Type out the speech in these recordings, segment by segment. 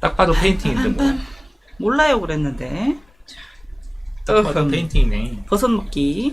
딱 봐도 페인팅인데 뭐. 몰라요 그랬는데. 딱 봐도 어흠. 페인팅이네. 버섯 먹기.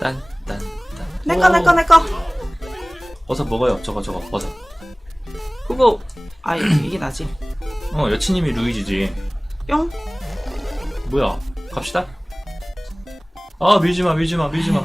딴, 딴, 딴. 내꺼 내꺼 내꺼. 버섯 먹어요. 저거, 저거, 버섯. 그거 아 이게 나지. 어, 여친님이 루이지지. 뿅. 뭐야? 갑시다. 아, 밀지 마, 밀지 마, 밀지 마.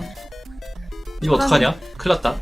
이거 어떡하냐? 큰일 났다.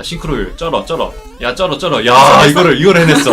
야, 싱크로율, 쩔어, 쩔어. 야, 쩔어, 쩔어. 야, 이거를, 이걸 해냈어.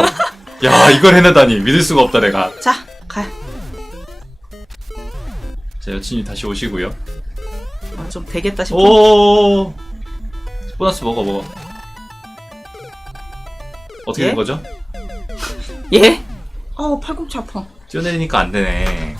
야, 이걸 해내다니. 믿을 수가 없다, 내가. 자 가. 자, 여친이 다시 오시고요. 아, 좀 되겠다 싶어. 오! 보너스 먹어, 먹어. 어떻게 예? 된 거죠? 예? 어 팔꿈치 아파. 뛰어내리니까 안 되네.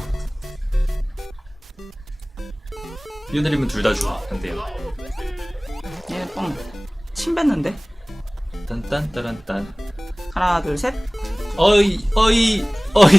뛰어내리면 둘다 죽어. 안 돼요. 얘 뻥. 침 뱉는데. 딴딴따란딴. 하나 둘 셋. 어이, 어이, 어이,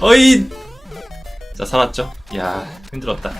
어이. 자, 살았죠? 야, 힘들었다.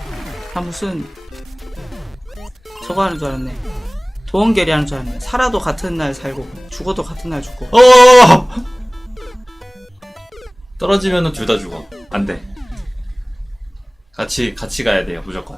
나 무슨 저거 하는 줄 알았네. 도원결이 하는 줄 알았네. 살아도 같은 날 살고 죽어도 같은 날 죽고. 어! 떨어지면은 둘 다 죽어. 안 돼. 같이, 같이 가야 돼요, 무조건.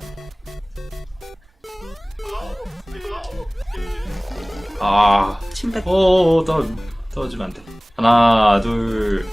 아, 침 뱉. 오, 떨어, 떨어지면 안 돼. 하나, 둘.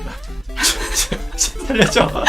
살려줘.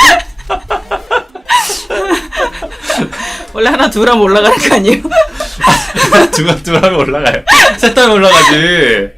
원래 하나 둘 하면 올라가는 거 아니에요? 두, 두 하면 올라가요. 셋 하면 올라가지.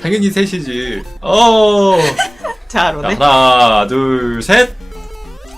당연히 셋이지. 어. 자 자, 로네. 하나, 둘, 셋.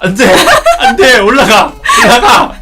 안 돼! 안 돼! 올라가! 올라가!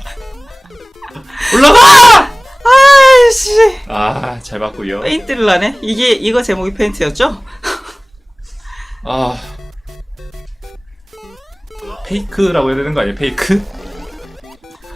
올라가! 아, 잘 봤고요 페인트를 하네. 이게 이거 제목이 페인트였죠? 아. 페이크라고 해야 되는 거 아니에요? 페이크?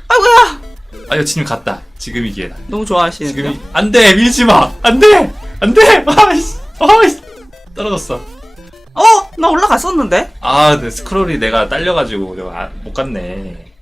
아이고야. 아, 여친님 갔다. 지금이 기회다. 너무 좋아하시는데. 지금이, 안 돼! 밀지 마! 안 돼! 안 돼! 아이씨! 아이씨! 떨어졌어. 어, 나 올라갔었는데. 아, 네, 스크롤이 내가 딸려가지고 내가 아- 못 갔네.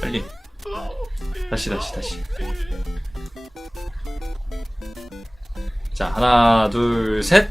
빨리. 다시, 다시, 다시. 자, 하나, 둘, 셋.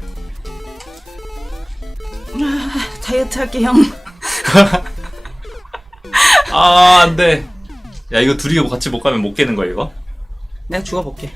다이어트 할게 형. 아, 안 돼. 야, 이거 둘이 같이 못 가면 못 깨는 거야, 이거? 내가 죽어볼게.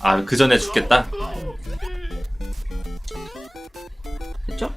아, 그 전에 죽겠다? 됐죠?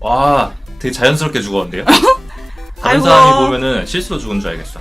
와, 되게 자연스럽게 죽었는데요? 다른 아이고. 사람이 보면은 실수로 죽은 줄 알겠어.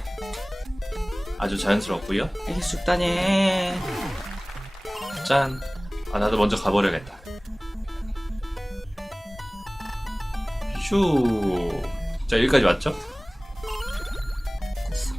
아주 자연스럽고요 이게 죽다니. 짠. 아, 나도 먼저 가버려야겠다. 슈. 자, 여기까지 왔죠? 됐어.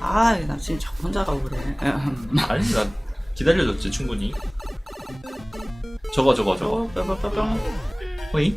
아, 나 지금 저 혼자 가고 그래. 아니, 나 기다려줬지, 충분히. 저거, 저거, 저거. 어, 뿅뿅뿅뿅. 호이?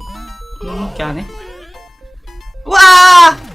너무게 안 해. 와!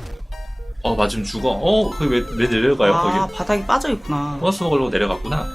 어, 맞으면 죽어. 어, 거기 왜, 왜 내려가요, 아, 거기? 바닥이 빠져 있구나. 보너스 먹으려고 내려갔구나.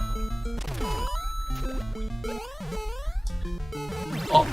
어,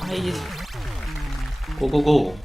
아, 이게 고고고.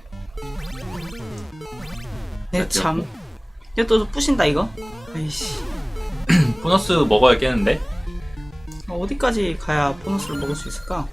내 네, 참. 얘 또 부신다 이거. 아이씨. 보너스 먹어야 깨는데? 어디까지 가야 보너스를 먹을 수 있을까?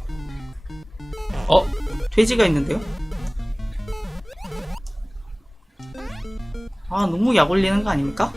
어? 돼지가 있는데요? 아, 너무 약 올리는 거 아닙니까?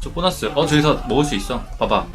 저 보너스. 어, 저기서 먹을 수 있어. 봐봐.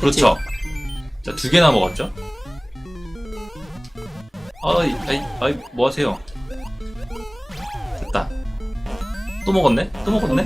그렇죠. 자, 두 개나 먹었죠? 아이, 아이, 아이, 뭐 하세요? 됐다. 또 먹었네? 또 먹었네?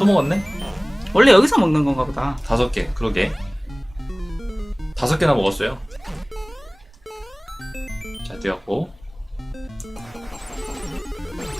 또 먹었네? 원래 여기서 먹는 건가 보다. 다섯 개, 그러게. 다섯 개나 먹었어요. 자, 되었고.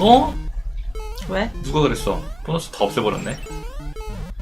어? 왜? 누가 그랬어? 보너스 다 없애버렸네?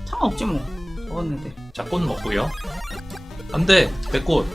상관없지 뭐. 먹었는데. 자, 꽃 먹고요. 안 돼! 내 꽃!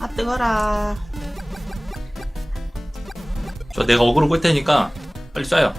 아, 뜨거라. 저 내가 어그로 끌 테니까 빨리 쏴요.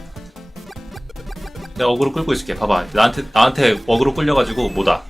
내가 어그로 끌고 있을게. 봐봐. 나한테, 나한테 어그로 끌려가지고 뭐다.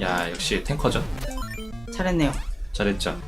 야, 역시 탱커죠? 잘했네요. 잘했죠?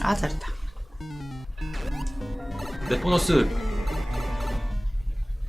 아, 잘했다. 내 보너스.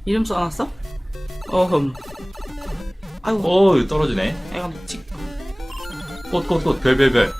이름 써놨어? 어흠. 아이고, 오 이거 떨어지네 애가 묵직. 꽃꽃꽃 별별별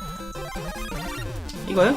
이거요?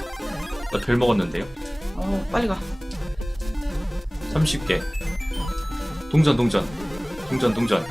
나 별 먹었는데요 어, 빨리 가. 30개 동전 동전 동전 동전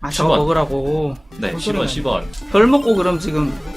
아, 저거 10원. 먹으라고. 네뭔 10원 소리야. 10원 별 먹고 그럼 지금 자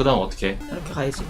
그 다음 어떻게 이렇게 가야지.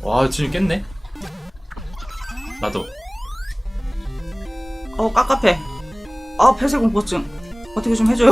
와 지금 깼네 나도 어, 깝깝해. 아, 폐쇄공포증. 어떻게 좀 해줘요.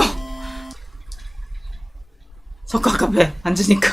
저 깝깝해. 앉으니까.